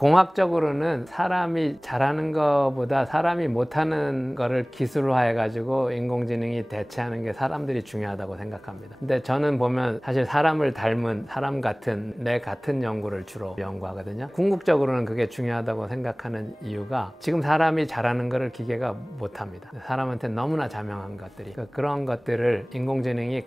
공학적으로는 사람이 잘하는 것보다 사람이 못하는 거를 기술화해 가지고 인공지능이 대체하는 게 사람들이 중요하다고 생각합니다. 근데 저는 보면 사실 사람을 닮은 사람 같은 내 같은 연구를 주로 연구하거든요. 궁극적으로는 그게 중요하다고 생각하는 이유가 지금 사람이 잘하는 거를 기계가 못합니다. 사람한테 너무나 자명한 것들이 그러니까 그런 것들을 인공지능이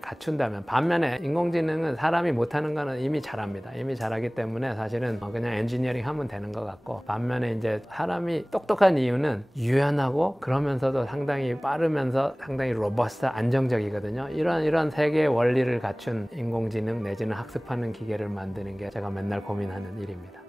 갖춘다면 반면에 인공지능은 사람이 못하는 거는 이미 잘합니다. 이미 잘하기 때문에 사실은 그냥 엔지니어링 하면 되는 것 같고 반면에 이제 사람이 똑똑한 이유는 유연하고 그러면서도 상당히 빠르면서 상당히 robust 안정적이거든요. 이런 이런 세 개의 원리를 갖춘 인공지능 내지는 학습하는 기계를 만드는 게 제가 맨날 고민하는 일입니다.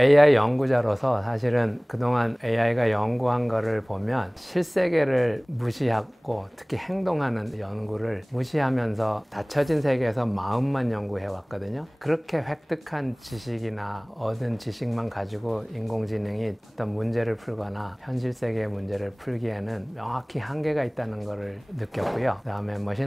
AI 연구자로서 사실은 그동안 AI가 연구한 거를 보면 실세계를 무시하고 특히 행동하는 연구를 무시하면서 닫혀진 세계에서 마음만 연구해 왔거든요. 그렇게 획득한 지식이나 얻은 지식만 가지고 인공지능이 어떤 문제를 풀거나 현실 세계의 문제를 풀기에는 명확히 한계가 있다는 것을 느꼈고요. 그다음에 machine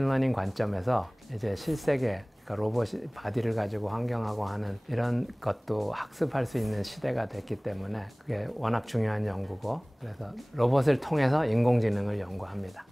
learning 관점에서 이제 실세계 그러니까 로봇이 body를 가지고 환경하고 하는 이런 것도 학습할 수 있는 시대가 됐기 때문에 그게 워낙 중요한 연구고 그래서 로봇을 통해서 인공지능을 연구합니다.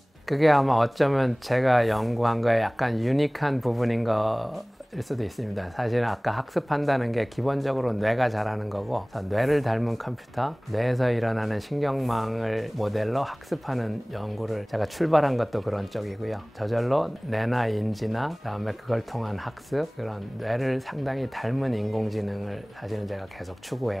그게 아마 어쩌면 제가 연구한 거에 약간 유니크한 부분인 거일 수도 있습니다. 사실은 아까 학습한다는 게 기본적으로 뇌가 잘하는 거고 뇌를 닮은 컴퓨터, 뇌에서 일어나는 신경망을 모델로 학습하는 연구를 제가 출발한 것도 그런 쪽이고요. 저절로 뇌나 인지나 그다음에 그걸 통한 학습, 그런 뇌를 상당히 닮은 인공지능을 사실은 제가 계속 추구해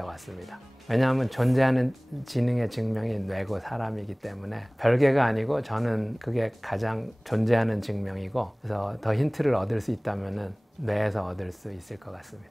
왔습니다. 왜냐하면 존재하는 지능의 증명이 뇌고 사람이기 때문에 별개가 아니고 저는 그게 가장 존재하는 증명이고 그래서 더 힌트를 얻을 수 있다면은 뇌에서 얻을 수 있을 것 같습니다.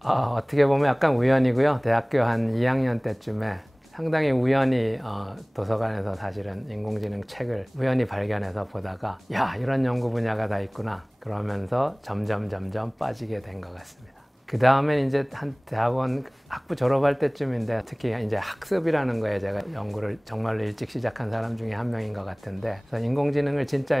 아, 어떻게 보면 약간 우연이고요. 대학교 한 2학년 때쯤에 상당히 우연히 어, 도서관에서 사실은 인공지능 책을 우연히 발견해서 보다가 야 이런 연구 분야가 다 있구나 그러면서 점점 점점 빠지게 된 것 같습니다. 그 다음에 이제 한 대학원 학부 졸업할 때쯤인데 특히 이제 학습이라는 거에 제가 연구를 정말로 일찍 시작한 사람 중에 한 명인 것 같은데 그래서 인공지능을 진짜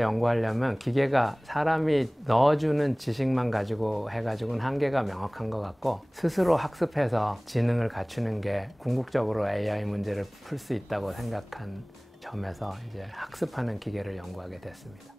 연구하려면 기계가 사람이 넣어주는 지식만 가지고 해가지고는 한계가 명확한 것 같고 스스로 학습해서 지능을 갖추는 게 궁극적으로 AI 문제를 풀 수 있다고 생각한 점에서 이제 학습하는 기계를 연구하게 됐습니다.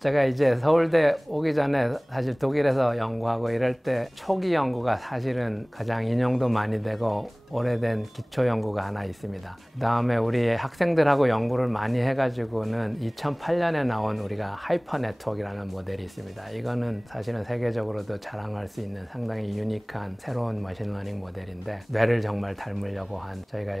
제가 이제 서울대 오기 전에 사실 독일에서 연구하고 이럴 때 초기 연구가 사실은 가장 인용도 많이 되고 오래된 기초 연구가 하나 있습니다. 그 다음에 우리 학생들하고 연구를 많이 해가지고는 2008년에 나온 우리가 hyper network라는 모델이 있습니다. 이거는 사실은 세계적으로도 자랑할 수 있는 상당히 unique한 새로운 machine learning 모델인데 뇌를 정말 닮으려고 한 저희가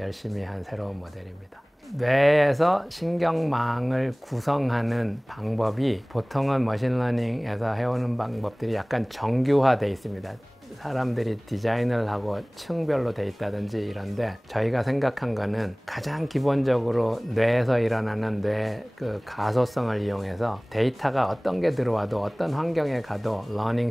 열심히 한 새로운 모델입니다. 뇌에서 신경망을 구성하는 방법이 보통은 machine learning에서 해오는 방법들이 약간 정규화되어 있습니다. 사람들이 디자인을 하고 층별로 돼 있다든지 이런데 저희가 생각한 거는 가장 기본적으로 뇌에서 일어나는 뇌 그 가소성을 이용해서 데이터가 어떤 게 들어와도 어떤 환경에 가도 learning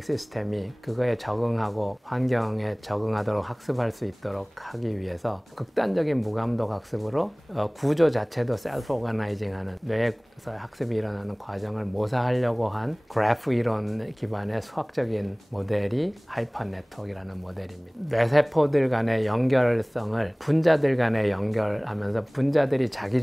시스템이 그거에 적응하고 환경에 적응하도록 학습할 수 있도록 하기 위해서 극단적인 무감독 학습으로 어, 구조 자체도 self organizing 하는 뇌에서 학습이 일어나는 과정을 모사하려고 한 그래프 이론 기반의 수학적인 모델이 hyper network라는 모델입니다. 뇌세포들 간의 연결성을 분자들 간에 연결하면서 분자들이 자기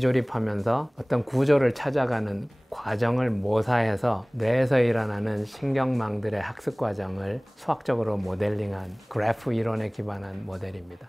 조립하면서 어떤 구조를 찾아가는 과정을 모사해서 뇌에서 일어나는 신경망들의 학습 과정을 수학적으로 모델링한 그래프 이론에 기반한 모델입니다.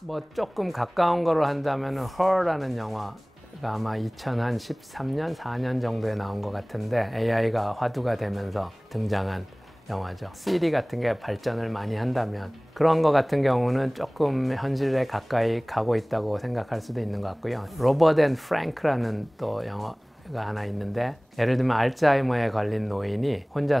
뭐 조금 가까운 거로 한다면 Her라는 영화 아마 2013년, 4년 정도에 나온 것 같은데 AI가 화두가 되면서 등장한 영화죠. CD 같은 게 발전을 많이 한다면 그런 것 같은 경우는 조금 현실에 가까이 가고 있다고 생각할 수도 있는 것 같고요. Robot and Frank라는 또 영화가 하나 있는데 예를 들면 알츠하이머에 걸린 노인이 혼자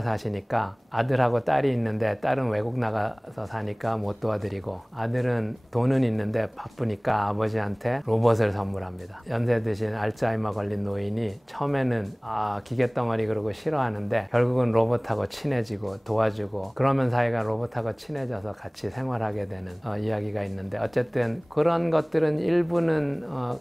사시니까 아들하고 딸이 있는데 딸은 외국 나가서 사니까 못 도와드리고 아들은 돈은 있는데 바쁘니까 아버지한테 로봇을 선물합니다. 연세 드신 알츠하이머 걸린 노인이 처음에는 아 기계 덩어리 그러고 싫어하는데 결국은 로봇하고 친해지고 도와주고 그러면 사이가 로봇하고 친해져서 같이 생활하게 되는 어, 이야기가 있는데 어쨌든 그런 것들은 일부는 어,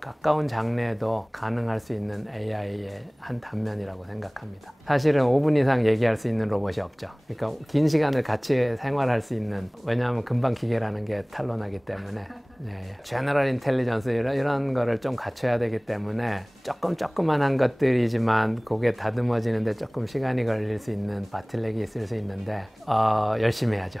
가까운 장래에도 가능할 수 있는 AI의 한 단면 이라고 생각합니다. 사실은 5분 이상 얘기할 수 있는 로봇이 없죠. 그러니까 긴 시간을 같이 생활할 수 있는 왜냐하면 금방 기계라는 게 탄로나기 때문에 네, 제너럴 인텔리전스 이런, 이런 거를 좀 갖춰야 되기 때문에 조금 조그만한 것들이지만 그게 다듬어지는데 조금 시간이 걸릴 수 있는 바틀렉이 있을 수 있는데 어, 열심히 해야죠.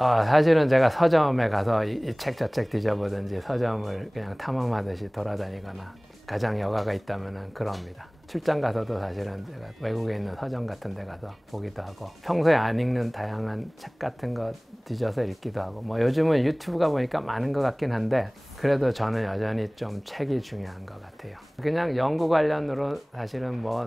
어, 사실은 제가 서점에 가서 이책저책 뒤져보든지 서점을 그냥 탐험하듯이 돌아다니거나 가장 여가가 있다면 그럽니다. 출장 가서도 사실은 제가 외국에 있는 서점 같은 데 가서 보기도 하고 평소에 안 읽는 다양한 책 같은 거 뒤져서 읽기도 하고 뭐 요즘은 유튜브가 보니까 많은 것 같긴 한데 그래도 저는 여전히 좀 책이 중요한 것 같아요. 그냥 연구 관련으로 사실은 뭐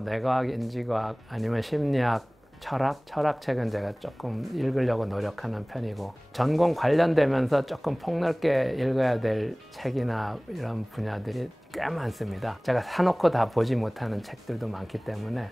뇌과학, 인지과학 아니면 심리학 철학, 철학 책은 제가 조금 읽으려고 노력하는 편이고 전공 관련되면서 조금 폭넓게 읽어야 될 책이나 이런 분야들이 꽤 많습니다. 제가 사놓고 다 보지 못하는 책들도 많기 때문에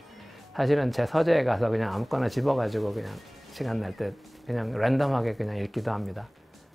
사실은 제 서재에 가서 그냥 아무거나 집어가지고 그냥 시간 날 때 그냥 랜덤하게 그냥 읽기도 합니다.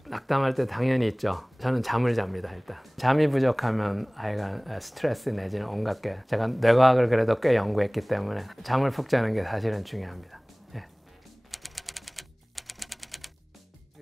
낙담할 때 당연히 있죠. 저는 잠을 잡니다, 일단. 잠이 부족하면 아이가 스트레스 내지는 온갖 게 제가 뇌과학을 그래도 꽤 연구했기 때문에 잠을 푹 자는 게 사실은 중요합니다.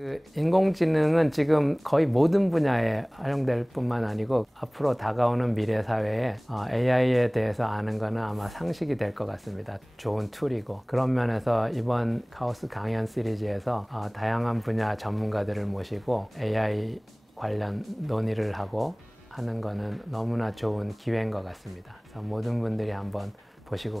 그 인공지능은 지금 거의 모든 분야에 활용될 뿐만 아니고 앞으로 다가오는 미래 사회에 AI에 대해서 아는 거는 아마 상식이 될 것 같습니다. 좋은 툴이고 그런 면에서 이번 카오스 강연 시리즈에서 어, 다양한 분야 전문가들을 모시고 AI 관련 논의를 하고 하는 거는 너무나 좋은 기회인 것 같습니다. 그래서 모든 분들이 한번 보시고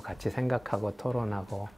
같이 생각하고 토론하고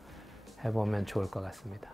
해보면 좋을 것 같습니다.